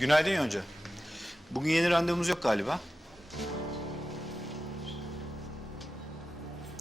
Günaydın Yonca. Bugün yeni randevumuz yok galiba.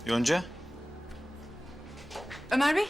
Yonca, Ömer Bey.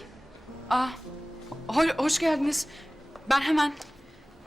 Aa, ho- hoş geldiniz. Ben hemen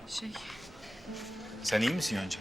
şey sen iyi misin Yonca?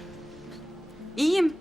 iyiyim.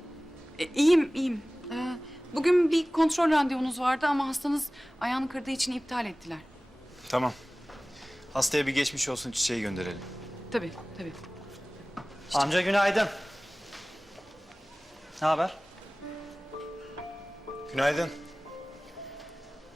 E, iyiyim, iyiyim. Ee, bugün bir kontrol randevunuz vardı ama hastanız ayağını kırdığı için iptal ettiler. Tamam. Hastaya bir geçmiş olsun çiçeği gönderelim. Tabii, tabii. Amca günaydın. Ne haber? Günaydın.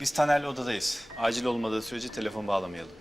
Biz Taner'le odadayız. Acil olmadığı sürece telefon bağlamayalım.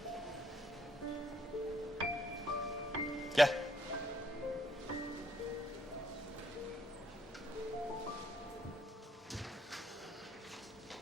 Gel.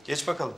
Geç bakalım.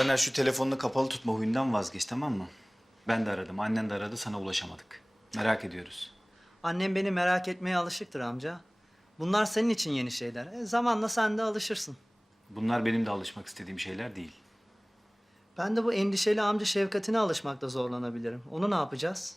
Taner şu telefonunu kapalı tutma huyundan vazgeç tamam mı? Ben de aradım, annen de aradı, sana ulaşamadık. Merak ediyoruz. Annem beni merak etmeye alışıktır amca. Bunlar senin için yeni şeyler. E, zamanla sen de alışırsın. Bunlar benim de alışmak istediğim şeyler değil. Ben de bu endişeli amca Şevkat'ine alışmakta zorlanabilirim. Onu ne yapacağız?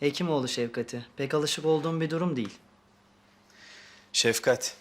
Hekimoğlu Şevkat'i. Pek alışık olduğum bir durum değil. Şefkat,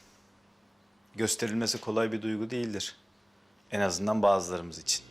gösterilmesi kolay bir duygu değildir. En azından bazılarımız için.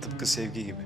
Tıpkı sevgi gibi.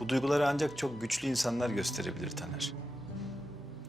Bu duyguları ancak çok güçlü insanlar gösterebilir Taner.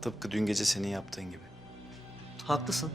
Tıpkı dün gece senin yaptığın gibi. Haklısın.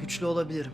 Güçlü olabilirim.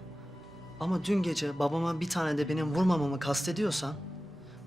Ama dün gece babama bir tane de benim vurmamamı kastediyorsan...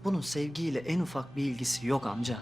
...bunun sevgiyle en ufak bir ilgisi yok amca.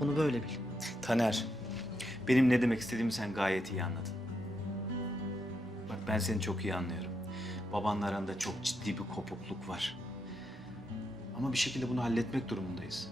Bunu böyle bil. Taner, benim ne demek istediğimi sen gayet iyi anladın. Bak ben seni çok iyi anlıyorum. Babanla aranda çok ciddi bir kopukluk var. Ama bir şekilde bunu halletmek durumundayız.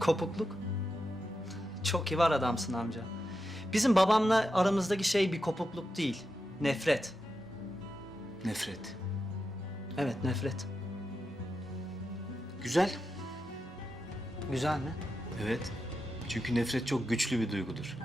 Kopukluk? Çok kibar adamsın amca. Bizim babamla aramızdaki şey bir kopukluk değil. Nefret. Nefret. Evet nefret. Güzel. Güzel mi? Evet. Çünkü nefret çok güçlü bir duygudur.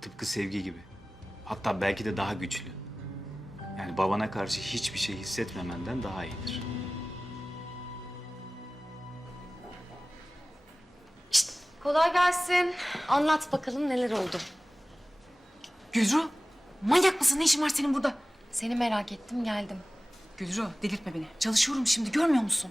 Tıpkı sevgi gibi. Hatta belki de daha güçlü. Yani babana karşı hiçbir şey hissetmemenden daha iyidir. Kolay gelsin. Anlat bakalım neler oldu. Gülru, manyak mısın? Ne işin var senin burada? Seni merak ettim geldim. Gülru, delirtme beni. Çalışıyorum şimdi, görmüyor musun?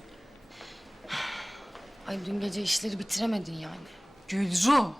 Ay dün gece işleri bitiremedin yani. Gülru.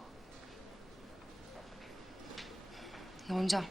Yonca.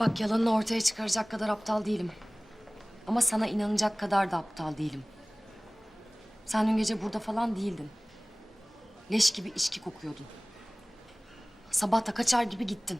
Bak yalanını ortaya çıkaracak kadar aptal değilim. Ama sana inanacak kadar da aptal değilim. Sen dün gece burada falan değildin. Leş gibi içki kokuyordun. Sabah da kaçar gibi gittin.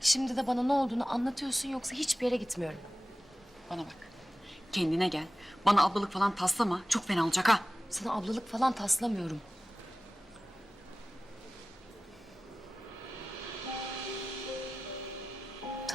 Şimdi de bana ne olduğunu anlatıyorsun yoksa hiçbir yere gitmiyorum. Bana bak. Kendine gel. Bana ablalık falan taslama. Çok fena olacak ha. Sana ablalık falan taslamıyorum.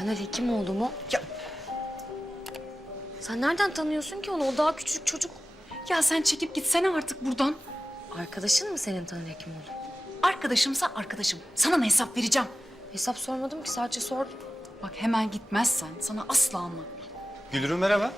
Taner Hekimoğlu mu? Ya- Sen nereden tanıyorsun ki onu? O daha küçük çocuk. Ya sen çekip gitsene artık buradan. Arkadaşın mı senin Taner Hekimoğlu? Arkadaşımsa arkadaşım. Sana ne hesap vereceğim? Hesap sormadım ki sadece sordum. Bak hemen gitmezsen sana asla almam. Gülürüm merhaba.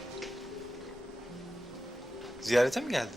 Ziyarete mi geldin?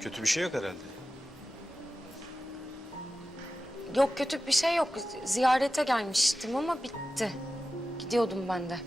Kötü bir şey yok herhalde. Yok kötü bir şey yok. Ziyarete gelmiştim ama bitti. Gidiyordum ben de.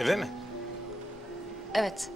Eve mi? Evet.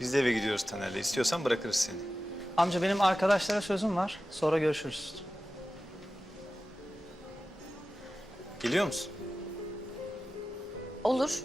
Biz de eve gidiyoruz Taner'le. İstiyorsan bırakırız seni. Amca benim arkadaşlara sözüm var. Sonra görüşürüz. Geliyor musun? Olur.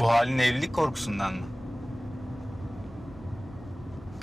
Bu halin evlilik korkusundan mı?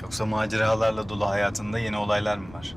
Yoksa maceralarla dolu hayatında yeni olaylar mı var?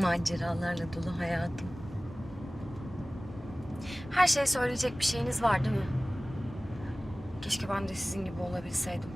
Maceralarla dolu hayatım. Her şeye söyleyecek bir şeyiniz var değil mi? Keşke ben de sizin gibi olabilseydim.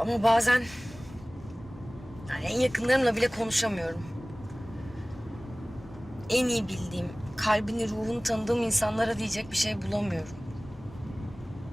Ama bazen yani en yakınlarımla bile konuşamıyorum. En iyi bildiğim, kalbini, ruhunu tanıdığım insanlara diyecek bir şey bulamıyorum.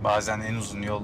Bazen en uzun yol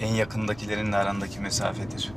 en yakındakilerinle arandaki mesafedir.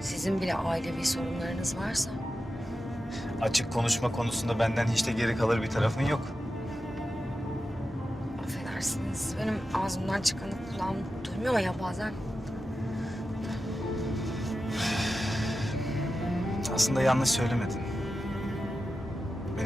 Sizin bile ailevi sorunlarınız varsa Açık konuşma konusunda benden hiç de geri kalır bir tarafın yok. affedersiniz. Benim ağzımdan çıkanı kulağım duymuyor ya bazen. Aslında yanlış söylemedin.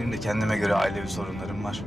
Benim de kendime göre ailevi sorunlarım var.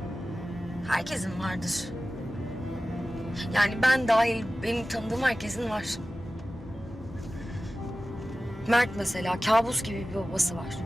Herkesin vardır. Yani ben dahil benim tanıdığım herkesin var. Mert mesela kabus gibi bir babası var.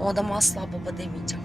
O adama asla baba demeyeceğim.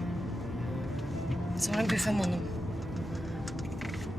Sonra Güfem Hanım.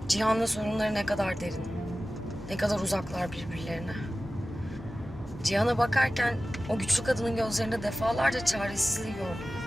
Cihan'la sorunları ne kadar derin. Ne kadar uzaklar birbirlerine. Cihan'a bakarken o güçlü kadının gözlerinde defalarca çaresizliği gördüm.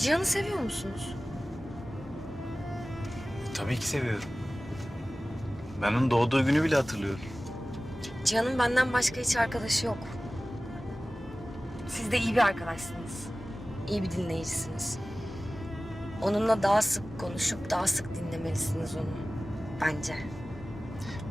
Cihan'ı seviyor musunuz? Tabii ki seviyorum. Ben onun doğduğu günü bile hatırlıyorum. Cihan'ın benden başka hiç arkadaşı yok. Siz de iyi bir arkadaşsınız. İyi bir dinleyicisiniz. Onunla daha sık konuşup daha sık dinlemelisiniz onu. Bence.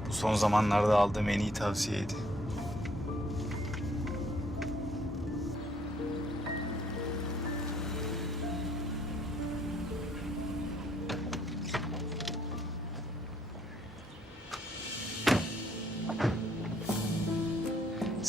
Bu son zamanlarda aldığım en iyi tavsiyeydi.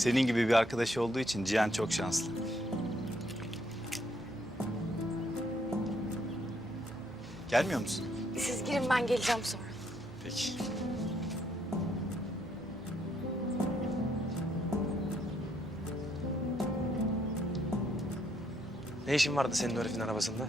Senin gibi bir arkadaşı olduğu için Cihan çok şanslı. Gelmiyor musun? Siz girin ben geleceğim sonra. Peki. Ne işin vardı senin o herifin arabasında?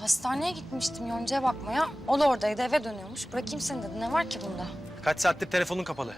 Hastaneye gitmiştim Yonca'ya bakmaya. O da oradaydı eve dönüyormuş. Bırakayım seni dedi. Ne var ki bunda? Kaç saattir telefonun kapalı.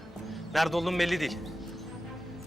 Nerede olduğun belli değil.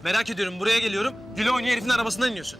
Merak ediyorum buraya geliyorum. Güle oynuyor herifin arabasından iniyorsun.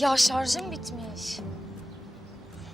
Ya şarjım bitmiş.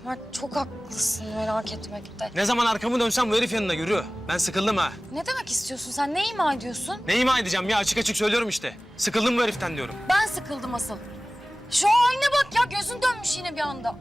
Mert çok haklısın merak etmekte. Ne zaman arkamı dönsem bu herif yanında yürüyor. Ben sıkıldım ha. Ne demek istiyorsun sen? Ne ima ediyorsun? Ne ima edeceğim ya açık açık söylüyorum işte. Sıkıldım bu heriften diyorum. Ben sıkıldım asıl. Şu haline bak ya gözün dönmüş yine bir anda.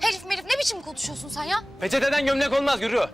Herif merif ne biçim konuşuyorsun sen ya? Peçeteden gömlek olmaz yürü.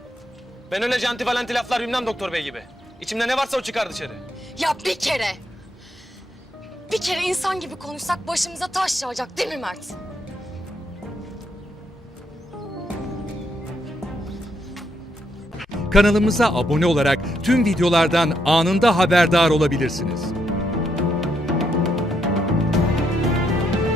Ben öyle canti valenti laflar bilmem doktor bey gibi. İçimde ne varsa o çıkar dışarı. Ya bir kere. Bir kere insan gibi konuşsak başımıza taş yağacak değil mi Mert? Kanalımıza abone olarak tüm videolardan anında haberdar olabilirsiniz.